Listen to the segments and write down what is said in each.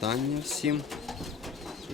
вітання всім.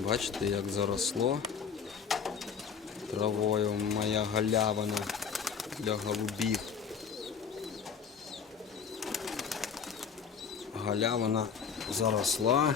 Бачите, як заросло травою моя галявина для голубів. Галявина заросла.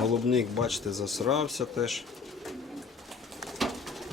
Голубник, бачите, засрався теж.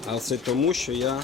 А це тому, що я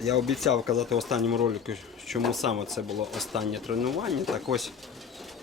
я обіцяв казати в останньому ролику, чому саме це було останнє тренування. Так ось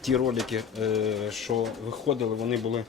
ті ролики, е, що виходили, вони були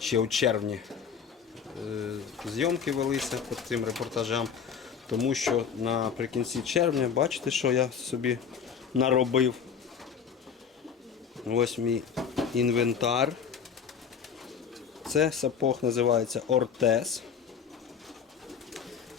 ще у червні. Е, Зйомки велися по цим репортажам, тому що наприкінці червня, бачите, що я собі наробив. Ось мій інвентар. Це сапог називається Ортес.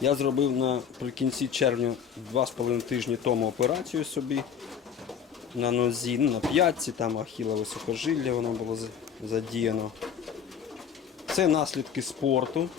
Я зробив наприкінці червня 2,5 тижні тому операцію собі на нозі, ну, на п'ятці, там ахілове сухожилля воно було задіяно. Це наслідки спорту.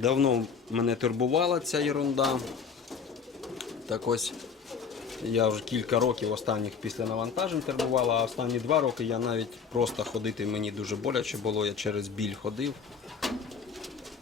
Давно мене турбувала ця ерунда. Так ось я вже кілька років останніх після навантажень турбувала, а останні два роки я навіть просто ходити мені дуже боляче було, я через біль ходив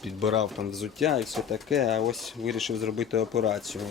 підбирав там взуття і все таке, а ось вирішив зробити операцію.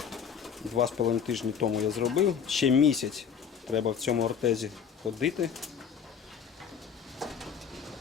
Два з половиною тижні тому я зробив. Ще місяць треба в цьому ортезі ходити.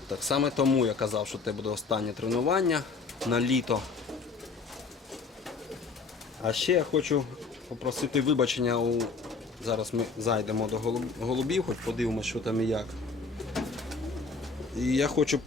Так саме тому я казав, що це буде останнє тренування на літо. А ще я хочу попросити вибачення у. Зараз ми зайдемо до голубів, хоч подивимося, що там і як. І я хочу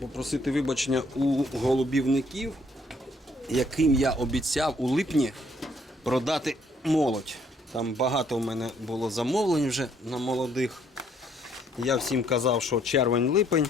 попросити вибачення у голубівників, яким я обіцяв у липні продати молодь. Там багато у мене було замовлень вже на молодих. Я всім казав, що червень-липень.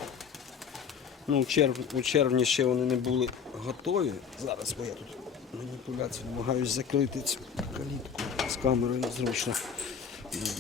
Ну, черв... у червні ще вони не були готові. Зараз бо я тут маніпуляцію намагаюся закрити цю калітку з камерою незручно.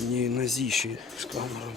Ні, На ще з камерою.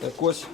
Так ось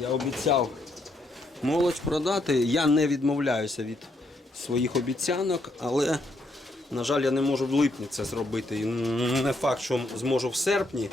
я обіцяв молодь продати. Я не відмовляюся від своїх обіцянок, але, на жаль, я не можу в липні це зробити. І не факт, що зможу в серпні,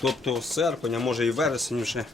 тобто серпень, а може і вересень вже.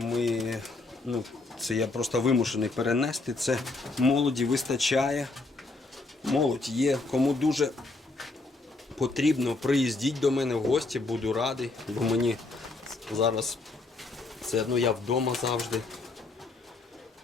Ми, ну, це я просто вимушений перенести. Це молоді вистачає. Молодь є. Кому дуже потрібно, приїздіть до мене в гості, буду радий, бо мені зараз це ну я вдома завжди.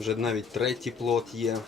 Вже навіть третій плод є.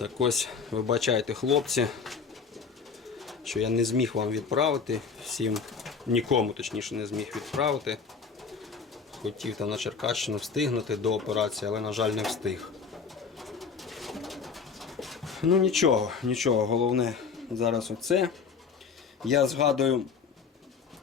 Так ось, вибачайте, хлопці, що я не зміг вам відправити всім, нікому точніше не зміг відправити. Хотів там на Черкащину встигнути до операції, але, на жаль, не встиг. Ну нічого, нічого, головне зараз оце. Я згадую,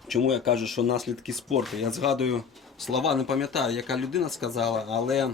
чому я кажу, що наслідки спорту. Я згадую слова, не пам'ятаю, яка людина сказала, але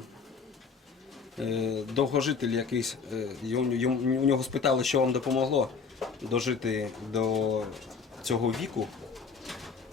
довгожитель якийсь, е, у нього спитали, що вам допомогло дожити до цього віку.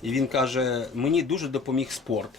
І він каже, мені дуже допоміг спорт.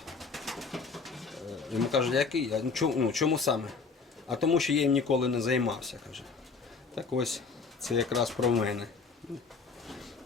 Е, Йому кажуть, який? Ну, ну, чому саме? А тому, що я їм ніколи не займався, каже. Так ось це якраз про мене.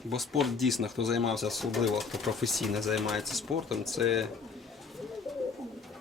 Бо спорт дійсно, хто займався, особливо хто професійно займається спортом, це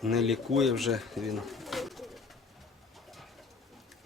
не лікує вже він.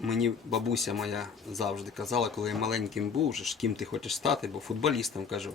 Мені бабуся моя завжди казала, коли я маленьким був, ж ким ти хочеш стати, бо футболістом кажу.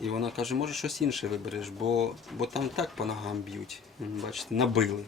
І вона каже, може щось інше вибереш, бо, бо там так по ногам б'ють. Бачите, набили.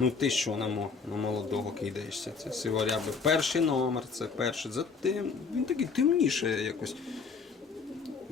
Ну ти що на, на молодого кидаєшся? Це сиворяби. Перший номер, це перший. Затем він такий темніше якось.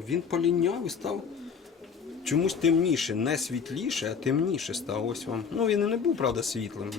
Він поліняв і став чомусь темніше, не світліше, а темніше став. Ось вам. Ну він і не був, правда, світлим.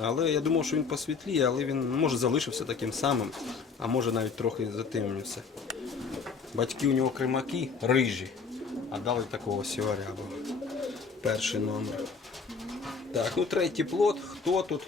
Але я думав, що він посвітліє, але він може залишився таким самим, а може навіть трохи затемнився. Батьки у нього кримаки рижі, а дали такого сіворябого. Перший номер. Так, ну третій плод, хто тут?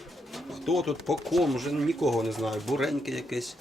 Хто тут, по кому, вже нікого не знаю. Буреньке якесь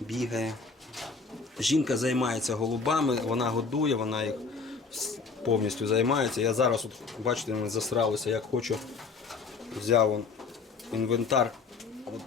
бігає. Жінка займається голубами, вона годує, вона їх повністю займається. Я зараз, от, бачите, не засралися, як хочу. Взяв он, інвентар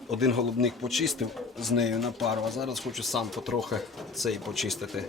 один голубник почистив з нею на пару, а зараз хочу сам потрохи цей почистити.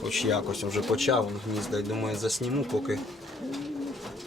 Хоч якось вже почав він гнізда, думаю, засніму, поки,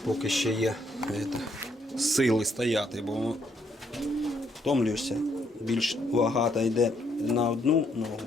поки ще є е, сили стояти, бо втомлюєшся. Більш вага та йде на одну ногу.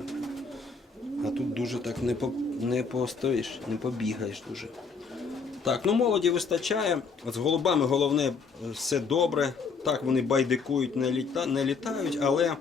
А тут дуже так не, по, не постоїш, не побігаєш дуже. Так, ну молоді вистачає. З голубами головне е, все добре. Так, вони байдикують, не, літа, не літають, але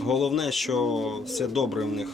головне, що все добре в них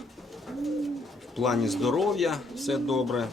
в плані здоров'я, все добре.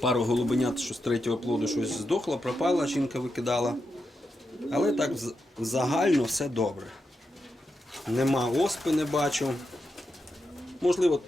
Пару голубенят, що з третього плоду щось здохло, пропала, жінка викидала. Але так загально все добре. Нема оспи, не бачу. Можливо,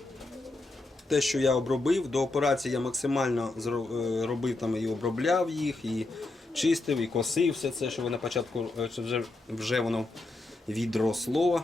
те, що я обробив, до операції я максимально е, робив там і обробляв їх, і чистив, і косив все це, що ви на початку е, вже, вже воно відросло,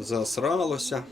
засралося.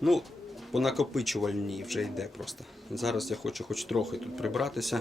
Ну, по накопичувальній вже йде просто. Зараз я хочу хоч трохи тут прибратися.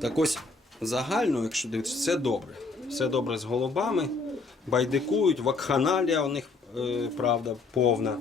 Так ось загально, якщо дивитися, все добре. Все добре з голубами. Байдикують, вакханалія у них, е, правда, повна.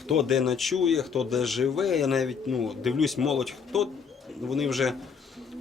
Хто де ночує, хто де живе. Я навіть ну, дивлюсь, молодь, хто вони вже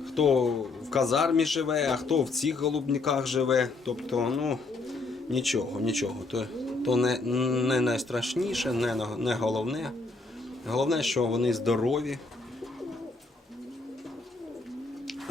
хто в казармі живе, а хто в цих голубниках живе. Тобто, ну, нічого, нічого. То, то не, не найстрашніше, не, не головне. Головне, що вони здорові.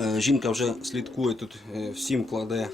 Е, Жінка вже слідкує тут, е, всім кладе,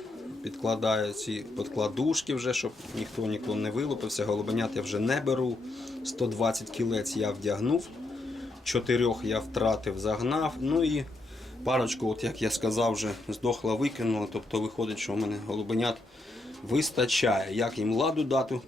підкладає ці подкладушки вже, щоб ніхто ніколи не вилупився. Голубенят я вже не беру. 120 кілець я вдягнув, чотирьох я втратив, загнав. Ну і парочку, от як я сказав, вже здохла, викинула. Тобто виходить, що у мене голубенят вистачає. Як їм ладу дати?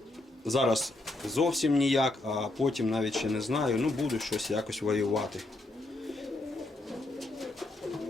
Зараз зовсім ніяк, а потім навіть ще не знаю. Ну буду щось якось воювати.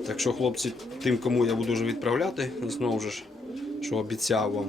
Так що, хлопці, тим, кому я буду вже відправляти, знову ж, що обіцяв вам,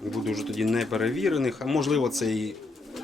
буду вже тоді неперевірених, а можливо це і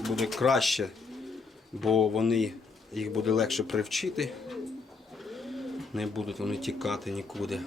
буде краще, бо вони їх буде легше привчити. Не будуть вони тікати нікуди.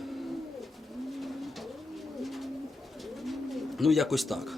Ну, якось так.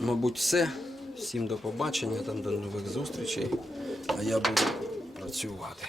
Мабуть, все. Всім до побачення, там до нових зустрічей. А я буду працювати.